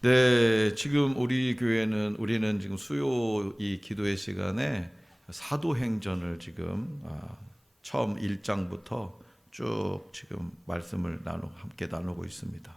네, 지금 우리 교회는 우리는 지금 수요 이 기도의 시간에 사도행전을 지금 아, 처음 1장부터 쭉 지금 말씀을 나누 함께 나누고 있습니다.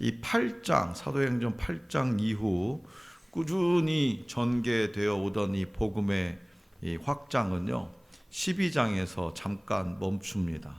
이 8장 사도행전 8장 이후 꾸준히 전개되어 오던 이 복음의 이 확장은요 12장에서 잠깐 멈춥니다.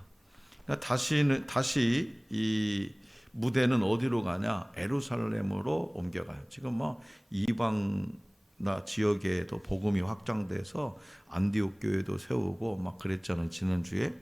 그러니까 다시는 다시 이 무대는 어디로 가냐? 에루살렘으로 옮겨가요. 지금 뭐 이방 나 지역에도 복음이 확장돼서 안디옥 교회도 세우고 막 그랬잖아요. 지난주에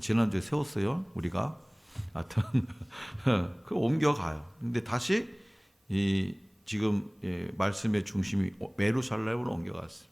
지난주에 세웠어요. 우리가 하여튼 그 옮겨가요. 근데 다시 이 지금 예, 말씀의 중심이 메루살렘으로 옮겨갔어요.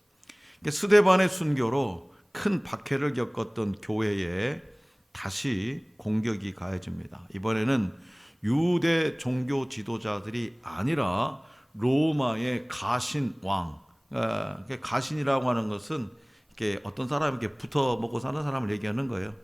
그러니까 스데반의 순교로 큰 박해를 겪었던 교회에 다시 공격이 가해집니다. 이번에는 유대 종교 지도자들이 아니라 로마의 가신 왕. 어, 가신이라고 하는 것은 이렇게 어떤 사람에게 붙어 먹고 사는 사람을 얘기하는 거예요.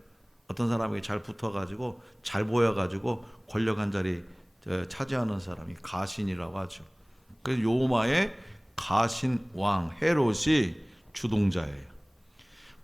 어떤 사람에게 잘 붙어가지고 잘 보여가지고 권력 한 자리 차지하는 사람이 가신이라고 하죠. 그래서 로마의 가신 왕 헤롯이 주동자예요.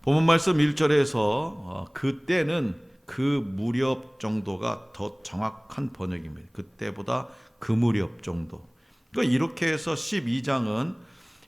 본문 말씀 1절에서 어, 그때는 그 무렵 정도가 더 정확한 번역입니다. 그때보다 그 무렵 정도. 그러니까 이렇게 해서 12장은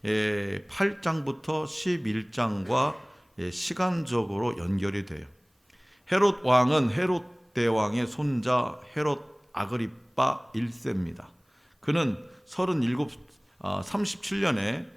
8장부터 11장과 시간적으로 연결이 돼요. 헤롯 왕은 헤롯 대왕의 손자 헤롯 아그리빠 1세입니다. 그는 37 37년에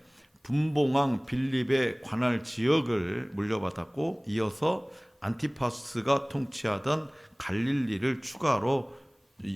분봉왕 빌립의 관할 지역을 물려받았고 이어서 안티파스가 통치하던 갈릴리를 추가로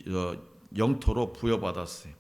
어, 영토로 부여받았어요.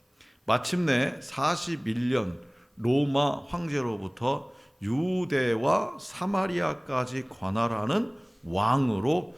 마침내 41년 로마 황제로부터 유대와 사마리아까지 관할하는 왕으로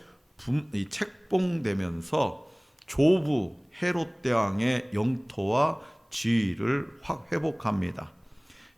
책봉되면서 조부 헤롯 대왕의 영토와 지위를 확 회복합니다.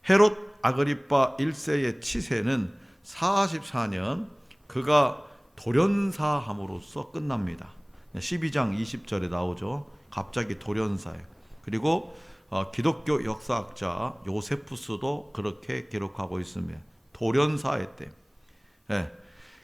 헤롯 아그리파 1세의 치세는 44년 그가 돌연사함으로써 끝납니다. 12장 20절에 나오죠. 갑자기 돌연사예요. 그리고 어, 기독교 역사학자 요세푸스도 그렇게 기록하고 있습니다. 돌연사했대. 예.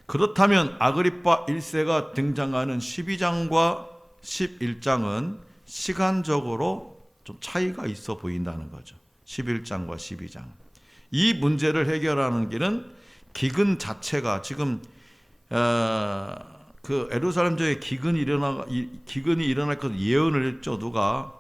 그렇다면 아그리파 1세가 등장하는 12장과 11장은 시간적으로 좀 차이가 있어 보인다는 거죠. 11장과 12장. 이 문제를 해결하는 길은 기근 자체가 지금 어, 그 에루살렘 기근이 일어나 기근이 일어날 것 예언을 했죠. 누가?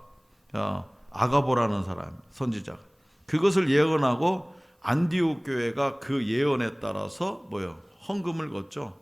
어, 아가보라는 사람 선지자. 그것을 예언하고 안디옥 교회가 그 예언에 따라서 뭐요? 헌금을 걷죠.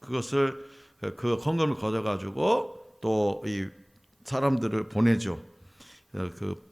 그것을 그 헌금을 걷어 가지고 또 이 사람들을 보내죠. 어, 그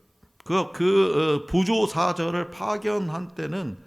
그, 그 부조 사절을 파견한 때는 아,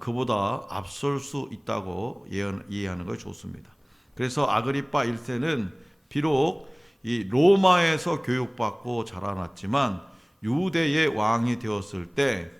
그보다 앞설 수 있다고 이해하는 것이 좋습니다. 그래서 아그리파 1세는 비록 이 로마에서 교육받고 자라났지만 유대의 왕이 되었을 때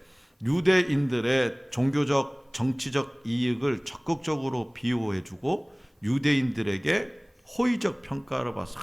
유대인들의 종교적 정치적 이익을 적극적으로 비호해주고 유대인들에게 호의적 평가를 받아서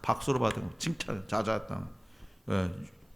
박수를 받은 칭찬 자자했다. 예,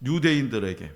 유대인들에게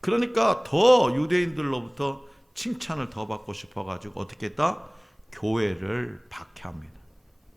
그러니까 더 유대인들로부터 칭찬을 더 받고 싶어 가지고 어떻게 했다? 교회를 박해합니다.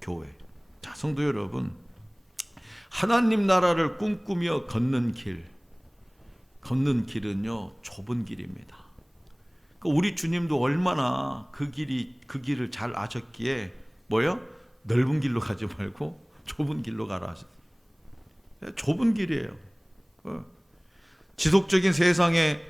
교회. 자, 성도 여러분. 하나님 나라를 꿈꾸며 걷는 길. 걷는 길은요, 좁은 길입니다. 그러니까 우리 주님도 얼마나 그 길이 그 길을 잘 아셨기에 뭐요? 넓은 길로 가지 말고 좁은 길로 가라 하셨어요. 좁은 길이에요. 어. 지속적인 세상의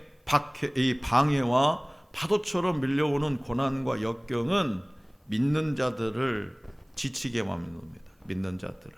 방해와 파도처럼 밀려오는 고난과 역경은 믿는 자들을 지치게 만듭니다. 믿는 자들을.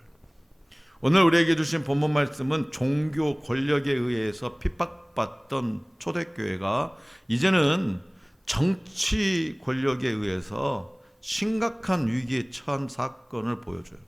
오늘 우리에게 주신 본문 말씀은 종교 권력에 의해서 핍박받던 초대교회가 이제는 정치 권력에 의해서 심각한 위기에 처한 사건을 보여줘요.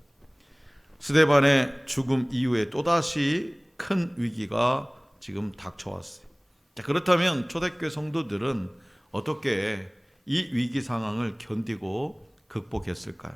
스데반의 죽음 이후에 또다시 큰 위기가 지금 닥쳐왔어요. 자, 그렇다면 초대교회 성도들은 어떻게 이 위기 상황을 견디고 극복했을까요?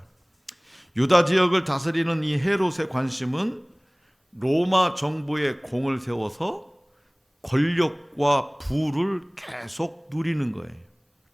유다 지역을 다스리는 이 헤롯의 관심은 로마 정부의 공을 세워서 권력과 부를 계속 누리는 거예요.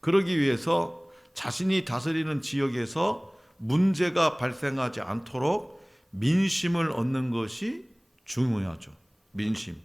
그러기 위해서 자신이 다스리는 지역에서 문제가 발생하지 않도록 민심을 얻는 것이 중요하죠. 민심.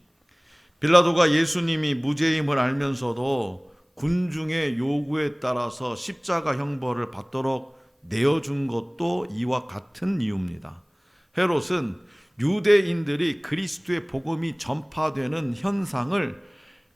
빌라도가 예수님이 무죄임을 알면서도 군중의 요구에 따라서 십자가 형벌을 받도록 내어준 것도 이와 같은 이유입니다. 헤롯은 유대인들이 그리스도의 복음이 전파되는 현상을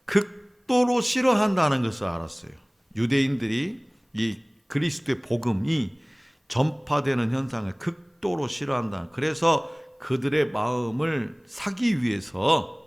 극도로 싫어한다는 것을 알았어요. 유대인들이 이 그리스도의 복음이 전파되는 현상을 극도로 싫어한다. 그래서 그들의 마음을 사기 위해서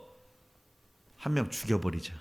한 명 죽여버리자.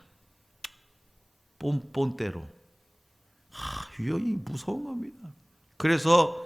뽐뽐대로. 하, 이 무서운 겁니다. 그래서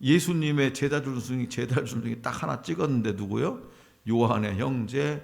예수님의 제자들 중에 제자들 중에 딱 하나 찍었는데 누구요? 요한의 형제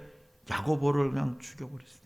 야고보를 그냥 죽여버렸어요.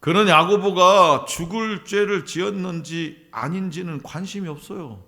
그는 야고보가 죽을 죄를 지었는지 아닌지는 관심이 없어요.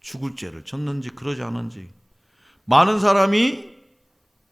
죽을 죄를 졌는지 그러지 않은지. 많은 사람이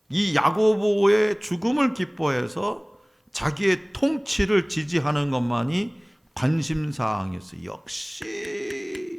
이 야고보의 죽음을 기뻐해서 자기의 통치를 지지하는 것만이 관심사항이었어요. 역시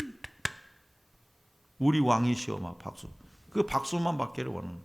우리 왕이시여 막 박수. 그 박수만 받기를 원하는.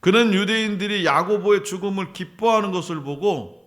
그는 유대인들이 야고보의 죽음을 기뻐하는 것을 보고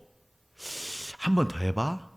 한 번 더 해봐.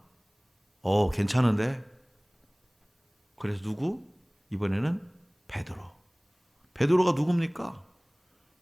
어 괜찮은데. 그래서 누구? 이번에는 베드로. 베드로가 누굽니까?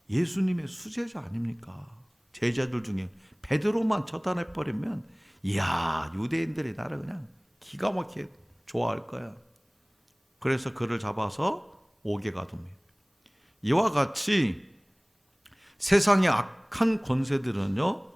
예수님의 수제자 아닙니까? 제자들 중에 베드로만 처단해 버리면 이야 유대인들이 나를 그냥 기가 막히게 좋아할 거야. 그래서 그를 잡아서 옥에 가둡니다. 이와 같이 세상의 악한 권세들은요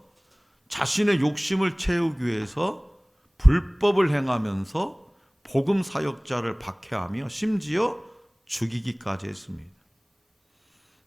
자신의 욕심을 채우기 위해서 불법을 행하면서 복음 사역자를 박해하며 심지어 죽이기까지 했습니다.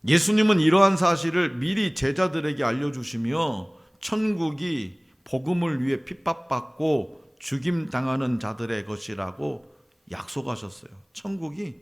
예수님은 이러한 사실을 미리 제자들에게 알려주시며 천국이 복음을 위해 핍박받고 죽임 당하는 자들의 것이라고 약속하셨어요. 천국이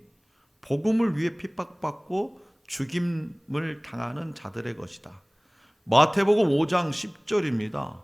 복음을 위해 핍박받고 죽임을 당하는 자들의 것이다. 마태복음 5장 10절입니다.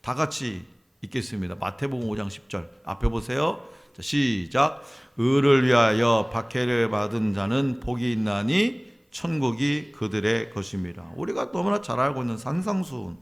다 같이 읽겠습니다. 마태복음 5장 10절. 앞에 보세요. 자, 시작. 의를 위하여 박해를 받은 자는 복이 있나니 천국이 그들의 것입니다. 우리가 너무나 잘 알고 있는 산상수훈,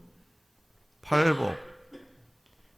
팔복.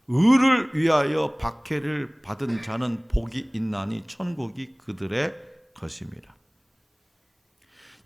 의를 위하여 박해를 받은 자는 복이 있나니 천국이 그들의 것입니다.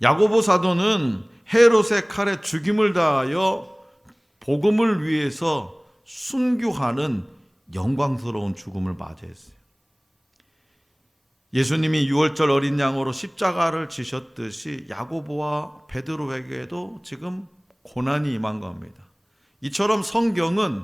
야고보 사도는 헤롯의 칼에 죽임을 당하여 복음을 위해서 순교하는 영광스러운 죽음을 맞이했어요. 예수님이 6월절 어린 양으로 십자가를 지셨듯이 야고보와 베드로에게도 지금 고난이 임한 겁니다. 이처럼 성경은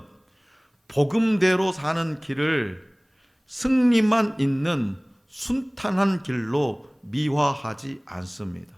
복음대로 사는 길을 승리만 있는 순탄한 길로 미화하지 않습니다.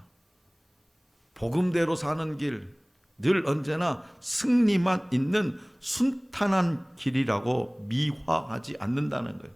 복음대로 사는 길, 늘 언제나 승리만 있는 순탄한 길이라고 미화하지 않는다는 거예요.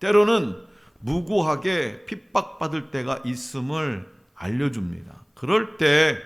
때로는 무고하게 핍박받을 때가 있음을 알려줍니다. 그럴 때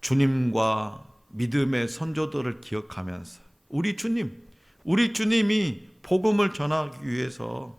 주님과 믿음의 선조들을 기억하면서 우리 주님, 우리 주님이 복음을 전하기 위해서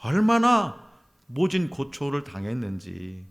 얼마나 모진 고초를 당했는지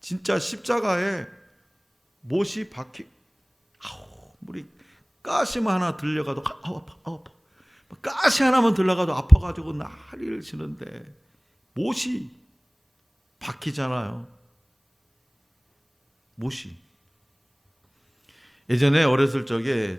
진짜 십자가에 못이 박히 아우 우리 가시 하나 들려가도 아우 아파 아우 아파 가시 하나만 들려가도 아파가지고 난리를 치는데 못이 박히잖아요. 못이 예전에 어렸을 적에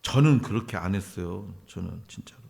저는 그렇게 안 했어요. 저는 진짜로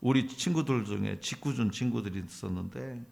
우리 친구들 중에 직구준 친구들이 있었는데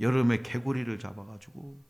여름에 개구리를 잡아가지고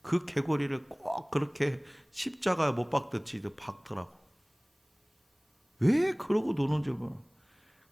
그 개구리를 꼭 그렇게 십자가에 못 박듯이 박더라고. 왜 그러고 노는지 몰라.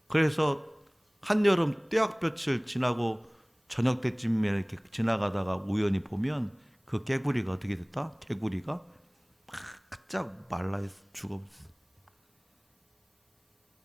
그래서 한여름 떼약볕을 지나고 저녁 때쯤에 이렇게 지나가다가 우연히 보면 그 개구리가 어떻게 됐다? 개구리가 바짝 말라 죽어버렸어.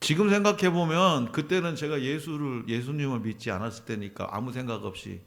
지금 생각해 보면 그때는 제가 예수를 예수님을 믿지 않았을 때니까 아무 생각 없이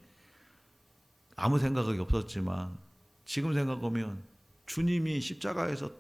아무 생각이 없었지만 지금 생각하면 주님이 십자가에서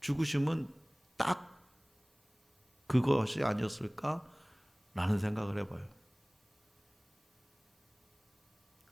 죽으심은 딱 그것이 아니었을까라는 생각을 해봐요.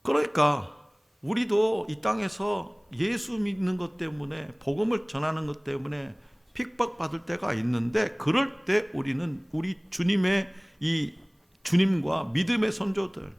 그러니까 우리도 이 땅에서 예수 믿는 것 때문에 복음을 전하는 것 때문에 핍박받을 때가 있는데 그럴 때 우리는 우리 주님의 이 주님과 믿음의 선조들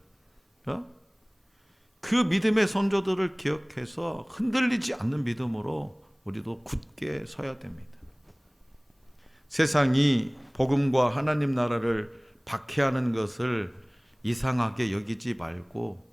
어? 그 믿음의 선조들을 기억해서 흔들리지 않는 믿음으로 우리도 굳게 서야 됩니다. 세상이 복음과 하나님 나라를 박해하는 것을 이상하게 여기지 말고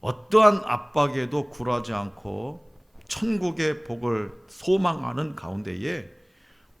어떠한 압박에도 굴하지 않고 천국의 복을 소망하는 가운데에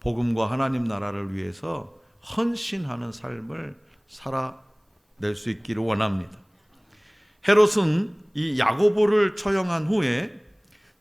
복음과 하나님 나라를 위해서 헌신하는 삶을 살아낼 수 있기를 원합니다. 헤롯은 이 야고보를 처형한 후에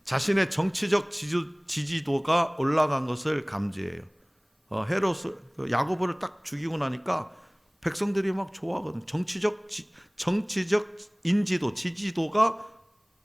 자신의 정치적 지지, 도가 올라간 것을 감지해요. 어, 헤롯을 그 야고보를 딱 죽이고 나니까 백성들이 막 좋아하거든. 정치적 지, 정치적 인지도, 지지도가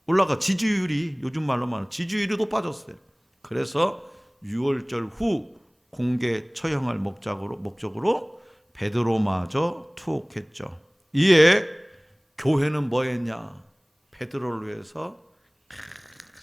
올라가 지지율이 요즘 말로 말하면 지지율이도 빠졌어요. 그래서 6월절 후 공개 처형할 목적으로 목적으로 베드로마저 투옥했죠. 이에 교회는 뭐 했냐? 베드로를 위해서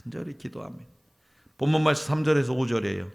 간절히 기도합니다. 본문 말씀 3절에서 5절이에요.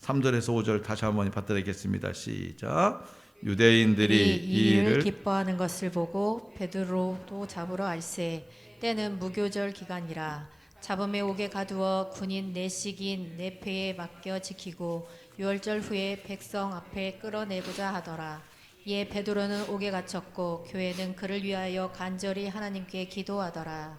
3절에서 5절 다시 한번 받들겠습니다. 시작. 유대인들이 이 일을 기뻐하는 것을 보고 베드로도 잡으러 알세 때는 무교절 기간이라 잡음에 옥에 가두어 군인 내식인 내패에 맡겨 지키고 유월절 후에 백성 앞에 끌어내고자 하더라 이에 베드로는 옥에 갇혔고 교회는 그를 위하여 간절히 하나님께 기도하더라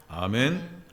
아멘.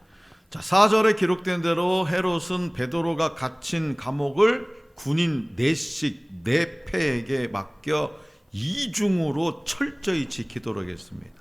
자, 4절에 기록된 대로 헤롯은 베드로가 갇힌 감옥을 군인 내식 내패에게 맡겨 이중으로 철저히 지키도록 했습니다.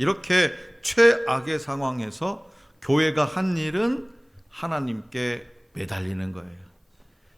이렇게 최악의 상황에서 교회가 한 일은 하나님께 매달리는 거예요.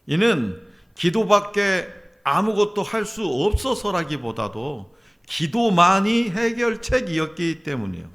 이는 기도밖에 아무것도 할 수 없어서라기보다도 기도만이 해결책이었기 때문이에요.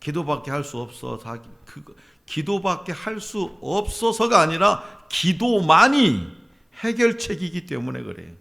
기도밖에 할 수 없어 그 기도밖에 할 수 없어서가 아니라 기도만이 해결책이기 때문에 그래요.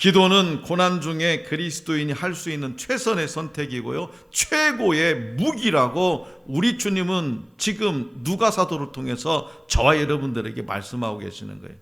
기도는 고난 중에 그리스도인이 할 수 있는 최선의 선택이고요. 최고의 무기라고 우리 주님은 지금 누가 사도를 통해서 저와 여러분들에게 말씀하고 계시는 거예요.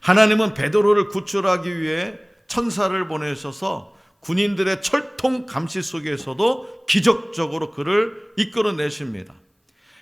하나님은 베드로를 구출하기 위해 천사를 보내셔서 군인들의 철통 감시 속에서도 기적적으로 그를 이끌어내십니다.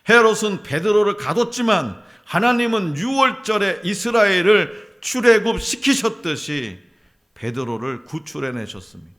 헤롯은 베드로를 가뒀지만 하나님은 6월절에 이스라엘을 출애굽 시키셨듯이 베드로를 구출해 내셨습니다.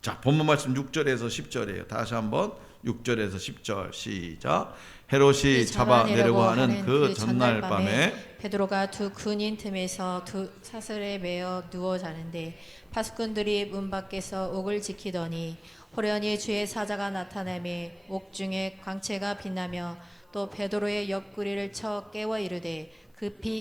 자, 본문 말씀 6절에서 10절이에요. 다시 한번 6절에서 10절 시작. 헤롯이 잡아내려고 하는 그 전날 밤에 베드로가 두 군인 틈에서 두 사슬에 매어 누워 자는데 파수꾼들이 문 밖에서 옥을 지키더니 호련히 주의 사자가 나타나며 옥 중에 광채가 빛나며 또 베드로의 옆구리를 쳐 깨워 이르되 급히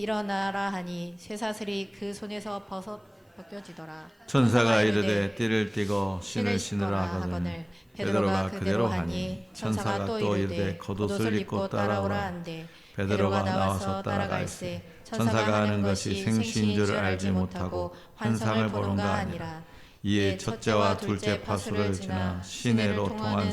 일어나라 하니 쇠사슬이 그 손에서 벗어 벗겨지더라. 천사가 이르되 띠를 띠고 신을 신으라 하거늘 베드로가 그대로 하니 천사가 또 이르되 겉옷을 입고 따라오라 한데 베드로가 나와서 따라갈세 천사가 하는 것이 생시인 줄 알지 못하고 환상을 보는가 아니라 이에 첫째와 둘째 파수를 지나 시내로 통한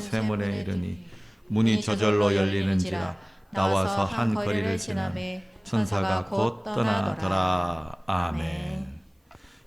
세문에 이르니 문이 저절로 열리는지라 나와서 한 거리를 지나매 천사가 곧 떠나더라. 아멘.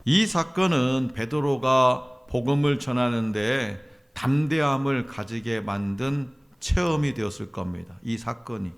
이 사건은 베드로가 복음을 전하는데 담대함을 가지게 만든 체험이 되었을 겁니다. 이 사건이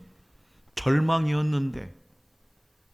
절망이었는데,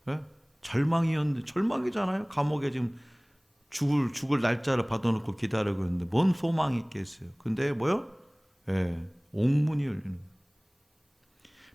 예? 절망이었는데 절망이잖아요. 감옥에 지금 죽을 죽을 날짜를 받아놓고 기다리고 있는데 뭔 소망이 있겠어요. 근데 뭐요? 예, 옥문이 열리는.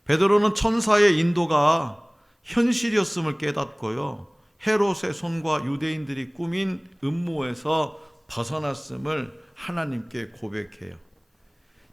베드로는 천사의 인도가 현실이었음을 깨닫고요. 헤롯의 손과 유대인들이 꾸민 음모에서 벗어났음을 하나님께 고백해요.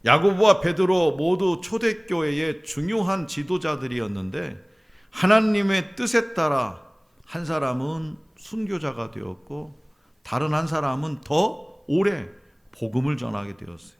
야고보와 베드로 모두 초대교회의 중요한 지도자들이었는데 하나님의 뜻에 따라 한 사람은 순교자가 되었고 다른 한 사람은 더 오래 복음을 전하게 되었어요.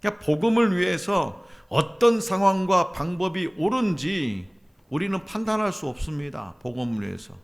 그러니까 복음을 위해서 어떤 상황과 방법이 옳은지 우리는 판단할 수 없습니다. 복음을 위해서.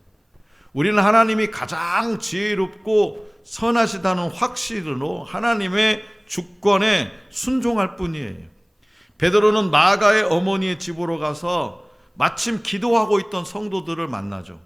우리는 하나님이 가장 지혜롭고 선하시다는 확신으로 하나님의 주권에 순종할 뿐이에요. 베드로는 마가의 어머니의 집으로 가서 마침 기도하고 있던 성도들을 만나죠.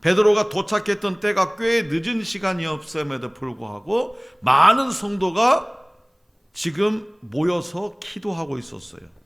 베드로가 도착했던 때가 꽤 늦은 시간이었음에도 불구하고 많은 성도가 지금 모여서 기도하고 있었어요.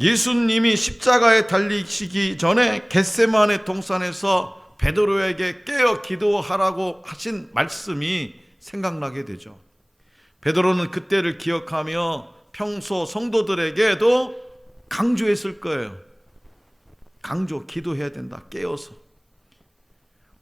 예수님이 십자가에 달리시기 전에 겟세마네 동산에서 베드로에게 깨어 기도하라고 하신 말씀이 생각나게 되죠. 베드로는 그때를 기억하며 평소 성도들에게도 강조했을 거예요. 강조, 기도해야 된다. 깨어서.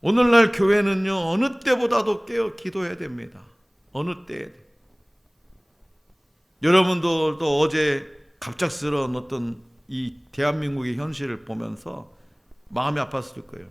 오늘날 교회는요, 어느 때보다도 깨어 기도해야 됩니다. 어느 때. 여러분들도 어제 갑작스러운 어떤 이 대한민국의 현실을 보면서 마음이 아팠을 거예요.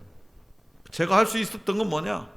제가 할 수 있었던 건 뭐냐?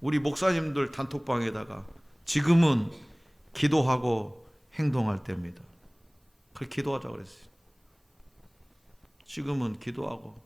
우리 목사님들 단톡방에다가 지금은 기도하고 행동할 때입니다. 그렇게 기도하자고 그랬어요. 지금은 기도하고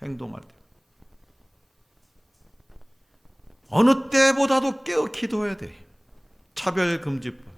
행동할 때. 어느 때보다도 깨어 기도해야 돼. 차별금지법.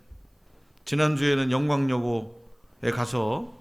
지난주에는 영광여고에 가서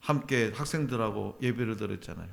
함께 학생들하고 예배를 드렸잖아요.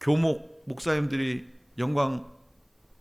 교목 목사님들이 영광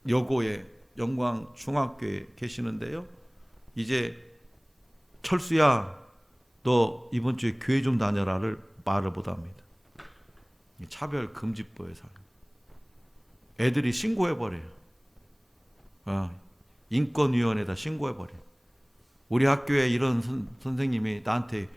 여고에 영광 중학교에 계시는데요. 이제 철수야 너 이번 주에 교회 좀 다녀라를 말을 못 합니다. 차별 금지법에서 애들이 신고해 버려요. 어, 인권위원회에다 신고해 버려. 우리 학교에 이런 선, 선생님이 나한테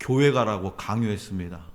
교회 가라고 강요했습니다.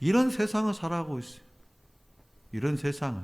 이런 세상을 살아가고 있어요. 이런 세상을.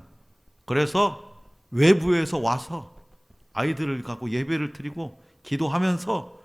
그래서 외부에서 와서 아이들을 갖고 예배를 드리고 기도하면서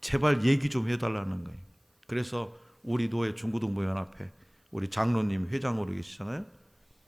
제발 얘기 좀 해달라는 거예요. 그래서 우리 노예 중고등부연합회 우리 장로님 회장으로 계시잖아요.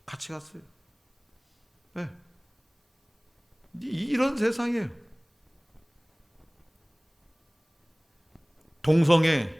같이 갔어요. 네. 이런 세상이에요. 동성애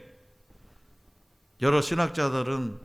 여러 신학자들은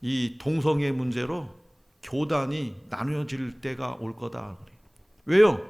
이 동성애 문제로 교단이 나누어질 때가 올 거다. 왜요?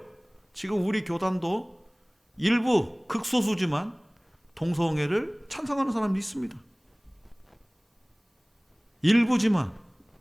지금 우리 교단도 일부 극소수지만 동성애를 찬성하는 사람이 있습니다. 일부지만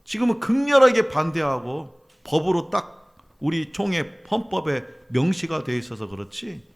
지금은 극렬하게 반대하고 법으로 딱 우리 총회 헌법에 명시가 되어 있어서 그렇지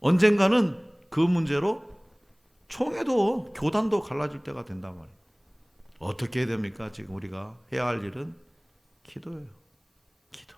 언젠가는 그 문제로 총회도 교단도 갈라질 때가 된단 말이에요. 어떻게 해야 됩니까? 지금 우리가 해야 할 일은 기도예요. 기도.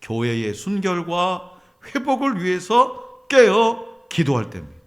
교회의 순결과 회복을 위해서 깨어 기도할 때입니다.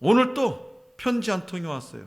오늘 또 편지 한 통이 왔어요.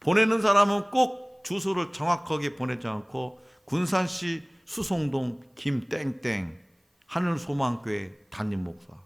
보내는 사람은 꼭 주소를 정확하게 보내지 않고 군산시 수송동 김땡땡 하늘소망교회 담임 목사.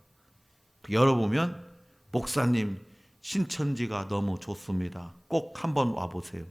열어보면 목사님 신천지가 너무 좋습니다. 꼭 한번 와보세요.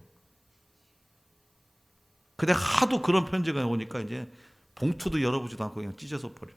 근데 하도 그런 편지가 오니까 이제 봉투도 열어보지도 않고 그냥 찢어서 버려.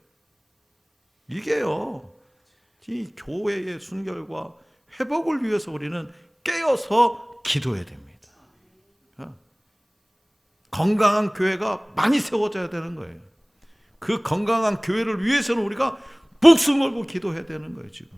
이게요. 이 교회의 순결과 회복을 위해서 우리는 깨어서 기도해야 됩니다. 어? 건강한 교회가 많이 세워져야 되는 거예요. 그 건강한 교회를 위해서는 우리가 목숨 걸고 기도해야 되는 거예요, 지금.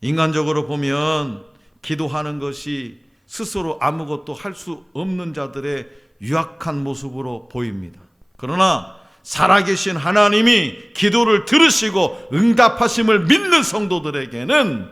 인간적으로 보면 기도하는 것이 스스로 아무것도 할 수 없는 자들의 유약한 모습으로 보입니다. 그러나 살아계신 하나님이 기도를 들으시고 응답하심을 믿는 성도들에게는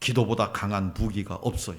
기도보다 강한 무기가 없어요.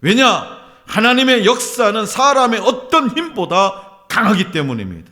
왜냐? 하나님의 역사는 사람의 어떤 힘보다 강하기 때문입니다.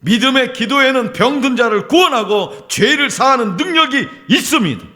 믿음의 기도에는 병든 자를 구원하고 죄를 사하는 능력이 있습니다.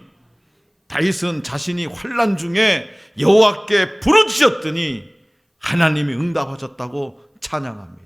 다윗은 자신이 환란 중에 여호와께 부르짖었더니 하나님이 응답하셨다고 찬양합니다.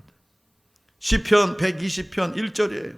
시편 120편 1절이에요.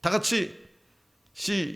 다 같이 시작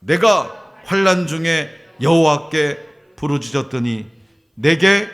내가 환란 중에 여호와께 부르짖었더니 내게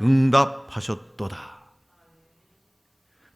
응답하셨도다.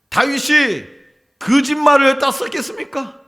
다윗이 거짓말을 했다 썼겠습니까?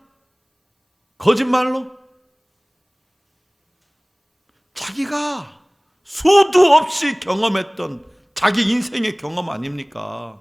거짓말로? 자기가 수도 없이 경험했던 자기 인생의 경험 아닙니까?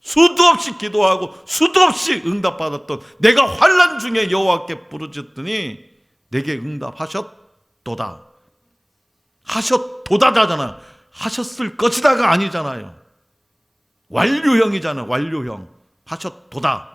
수도 없이 기도하고 수도 없이 응답받았던 내가 환란 중에 여호와께 부르짖더니 내게 응답하셨도다. 하셨도다잖아. 하셨을 것이다가 아니잖아요. 완료형이잖아. 완료형. 하셨도다.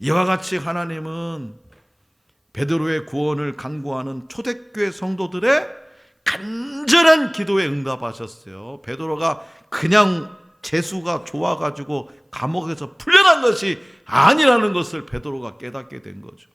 이와 같이 하나님은 베드로의 구원을 간구하는 초대교회 성도들의 간절한 기도에 응답하셨어요. 베드로가 그냥 재수가 좋아가지고 감옥에서 풀려난 것이 아니라는 것을 베드로가 깨닫게 된 거죠.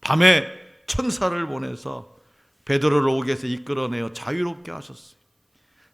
밤에 천사를 보내서 베드로를 옥에서 이끌어내어 자유롭게 하셨어요.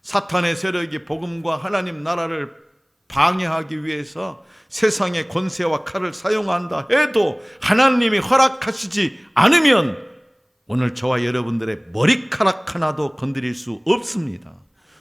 사탄의 세력이 복음과 하나님 나라를 방해하기 위해서 세상의 권세와 칼을 사용한다 해도 하나님이 허락하시지 않으면 오늘 저와 여러분들의 머리카락 하나도 건드릴 수 없습니다.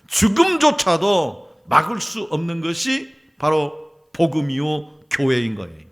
죽음조차도 막을 수 없는 것이 바로 복음이요 교회인 거예요.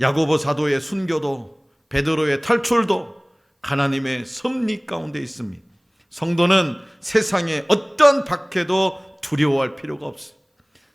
야고보 사도의 순교도 베드로의 탈출도 하나님의 섭리 가운데 있습니다. 성도는 세상의 어떠한 박해도 두려워할 필요가 없어요.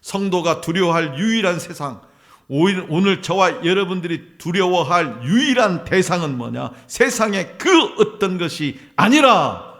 성도가 두려워할 유일한 세상, 오늘 저와 여러분들이 두려워할 유일한 대상은 뭐냐? 세상의 그 어떤 것이 아니라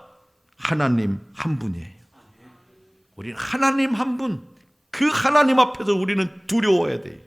하나님 한 분이에요. 우리는 하나님 한 분, 그 하나님 앞에서 우리는 두려워해야 돼요.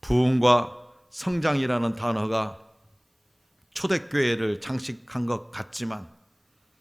부흥과 성장이라는 단어가 초대교회를 장식한 것 같지만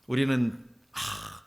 우리는 아,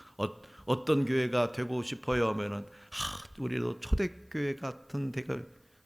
어, 떤 교회가 되고 싶어요 하면은 아, 우리도 초대교회 같은 대가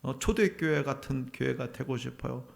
어, 초대교회 같은 교회가 되고 싶어요.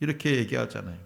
이렇게 얘기하잖아요.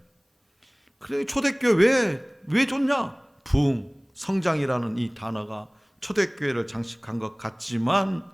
그래 초대교회 왜 왜 좋냐? 부흥, 성장이라는 이 단어가 초대교회를 장식한 것 같지만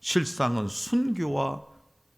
실상은 순교와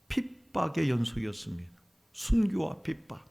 핍박의 연속이었습니다. 순교와 핍박.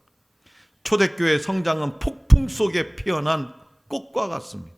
초대교회 성장은 폭풍 속에 피어난 꽃과 같습니다.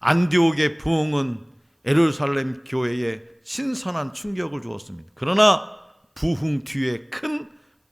안디옥의 부흥은 에루살렘 교회에 신선한 충격을 주었습니다. 그러나 부흥 뒤에 큰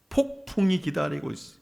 폭풍이 기다리고 있어요.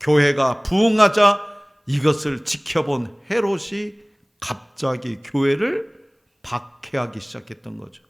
교회가 부흥하자 이것을 지켜본 헤롯이 갑자기 교회를 박해하기 시작했던 거죠.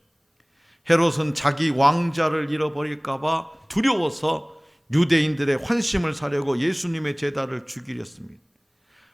헤롯은 자기 왕자를 잃어버릴까봐 두려워서 유대인들의 환심을 사려고 예수님의 제자를 죽이려 했습니다.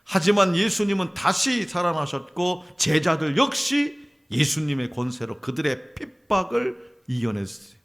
하지만 예수님은 다시 살아나셨고 제자들 역시 예수님의 권세로 그들의 핍박을 이겨냈어요.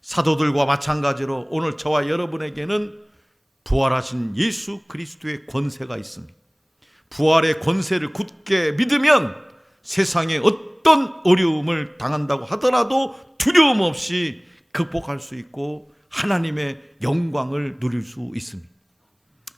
사도들과 마찬가지로 오늘 저와 여러분에게는 부활하신 예수 그리스도의 권세가 있습니다. 부활의 권세를 굳게 믿으면 세상에 어떤 어려움을 당한다고 하더라도 두려움 없이 극복할 수 있고 하나님의 영광을 누릴 수 있습니다.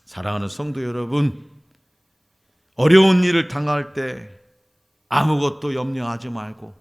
사랑하는 성도 여러분, 어려운 일을 당할 때 아무것도 염려하지 말고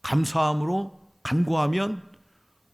감사함으로 간구하면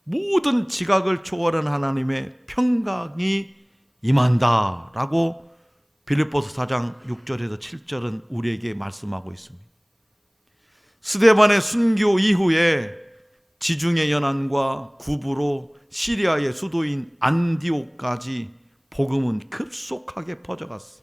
모든 지각을 초월한 하나님의 평강이 임한다라고 빌립보서 4장 6절에서 7절은 우리에게 말씀하고 있습니다. 스데반의 순교 이후에 지중해 연안과 구부로 시리아의 수도인 안디옥까지 복음은 급속하게 퍼져갔어.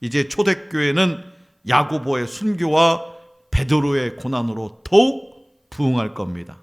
이제 초대교회는 야고보의 순교와 베드로의 고난으로 더욱 부흥할 겁니다.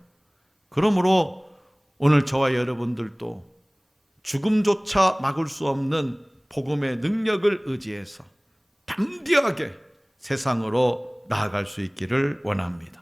그러므로 오늘 저와 여러분들도 죽음조차 막을 수 없는 복음의 능력을 의지해서 담대하게 세상으로 나아갈 수 있기를 원합니다.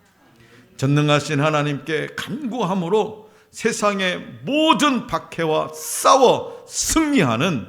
전능하신 하나님께 간구함으로 세상의 모든 박해와 싸워 승리하는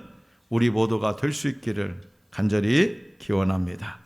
우리 모두가 될 수 있기를 간절히 기원합니다.